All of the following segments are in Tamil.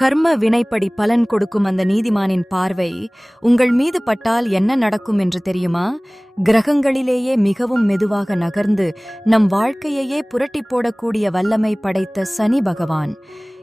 கர்ம வினைப்படி பலன் கொடுக்கும் அந்த நீதிமானின் பார்வை உங்கள் மீது பட்டால் என்ன நடக்கும் என்று தெரியுமா? கிரகங்களிலேயே மிகவும் மெதுவாக நகர்ந்து நம் வாழ்க்கையையே புரட்டி போடக்கூடிய வல்லமை படைத்த சனி பகவான்.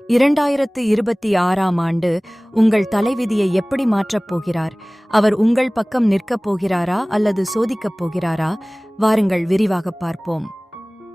இரண்டாயிரத்து இருபத்தி ஆறாம் ஆண்டு உங்கள் தலைவிதியை எப்படி மாற்றப் போகிறார்? அவர் உங்கள் பக்கம் நிற்கப் போகிறாரா அல்லது சோதிக்கப் போகிறாரா? வாருங்கள் விரிவாகப் பார்ப்போம்.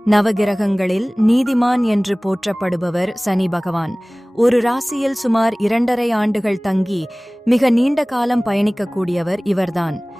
நவகிரகங்களில் நீதிமான் என்று போற்றப்படுபவர் சனி பகவான். ஒரு ராசியில் சுமார் இரண்டரை ஆண்டுகள் தங்கி மிக நீண்ட காலம் பயணிக்கக்கூடியவர் இவர்தான்.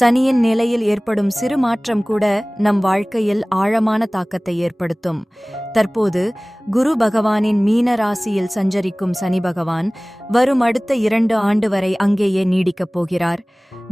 சனியின் நிலையில் ஏற்படும் சிறு மாற்றம் கூட நம் வாழ்க்கையில் ஆழமான தாக்கத்தை ஏற்படுத்தும். தற்போது குரு பகவானின் மீன ராசியில் சஞ்சரிக்கும் சனி பகவான் வரும் அடுத்த இரண்டு ஆண்டு வரை அங்கேயே நீடிக்கப் போகிறார்.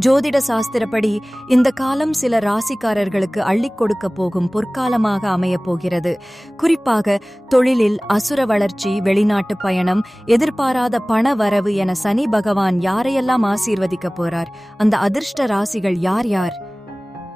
ஜோதிட சாஸ்திரப்படி இந்த காலம் சில ராசிக்காரர்களுக்கு அள்ளிக் கொடுக்க போகும் பொற்காலமாக அமையப் போகிறது. குறிப்பாக தொழிலில் அசுர வளர்ச்சி வெளிநாட்டு பயணம் எதிர்பாராத பண வரவு என சனி பகவான் யாரையெல்லாம் ஆசீர்வதிக்கப் போறார்? அந்த அதிர்ஷ்ட ராசிகள் யார் யார்?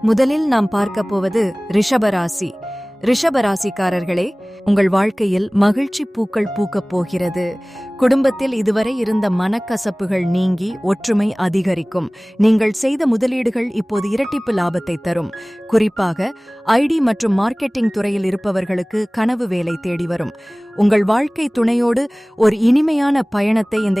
முதலில் நாம் பார்க்க போவது ரிஷபராசி. ரிஷபராசிக்காரர்களே உங்கள் வாழ்க்கையில் மகிழ்ச்சி பூக்கள் பூக்கப் போகிறது. குடும்பத்தில் இதுவரை இருந்த மனக்கசப்புகள் நீங்கி ஒற்றுமை அதிகரிக்கும். நீங்கள் செய்த முதலீடுகள் இப்போது இரட்டிப்பு லாபத்தை தரும். குறிப்பாக ஐடி மற்றும் மார்க்கெட்டிங் துறையில் இருப்பவர்களுக்கு கனவு வேலை தேடி வரும். உங்கள் வாழ்க்கை துணையோடு ஒரு இனிமையான பயணத்தை இந்த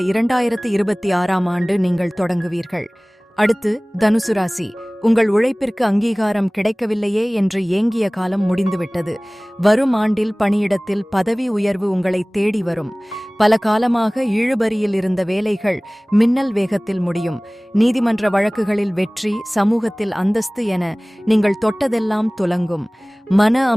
இரண்டாயிரத்து இருபத்தி ஆறாம் ஆண்டு நீங்கள் தொடங்குவீர்கள். அடுத்து தனுசு ராசி. உங்கள் உழைப்பிற்கு அங்கீகாரம் கிடைக்கவில்லையே என்று ஏங்கிய காலம் முடிந்துவிட்டது. வரும் ஆண்டில் பணியிடத்தில் பதவி உயர்வு உங்களை தேடி வரும். பல காலமாக இழுபறியில் இருந்த வேலைகள் மின்னல் வேகத்தில் முடியும். நீதிமன்ற வழக்குகளில் வெற்றி சமூகத்தில் அந்தஸ்து என நீங்கள் தொட்டதெல்லாம் துலங்கும். மன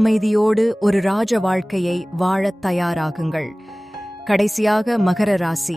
அமைதியோடு ஒரு ராஜ வாழ்க்கையை வாழத் தயாராகுங்கள். கடைசியாக மகர ராசி.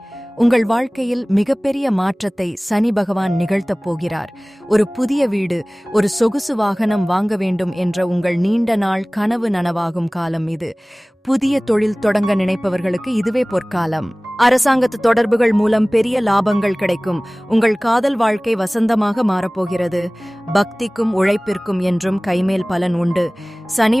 உங்கள் வாழ்க்கையில் மிகப்பெரிய மாற்றத்தை சனி பகவான் நிகழ்த்தப் போகிறார். ஒரு புதிய வீடு ஒரு சொகுசு வாகனம் வாங்க வேண்டும் என்ற உங்கள் நீண்ட நாள் கனவு நனவாகும் காலம் இது. புதிய தொழில் தொடங்க நினைப்பவர்களுக்கு இதுவே பொற்காலம். அரசாங்கத்து தொடர்புகள் மூலம் பெரிய லாபங்கள் கிடைக்கும். உங்கள் காதல் வாழ்க்கை வசந்தமாக மாறப்போகிறது. பக்திக்கும் உழைப்பிற்கும் என்றும் கைமேல் பலன் உண்டு. சனி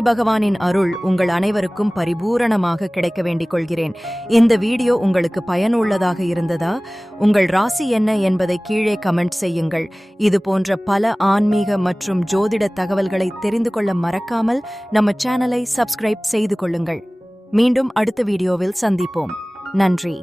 பகவானின் அருள் உங்கள் அனைவருக்கும் பரிபூரணமாக கிடைக்க வேண்டிக் கொள்கிறேன். இந்த வீடியோ உங்களுக்கு பயனுள்ளதாக இருந்ததா? உங்கள் ராசி என்ன என்பதை கீழே கமெண்ட் செய்யுங்கள். இது போன்ற பல ஆன்மீக மற்றும் ஜோதிட தகவல்களை தெரிந்து கொள்ள மறக்காமல் நம்ம சேனலை சப்ஸ்கிரைப் செய்து கொள்ளுங்கள். மீண்டும் அடுத்த வீடியோவில் சந்திப்போம். நன்றி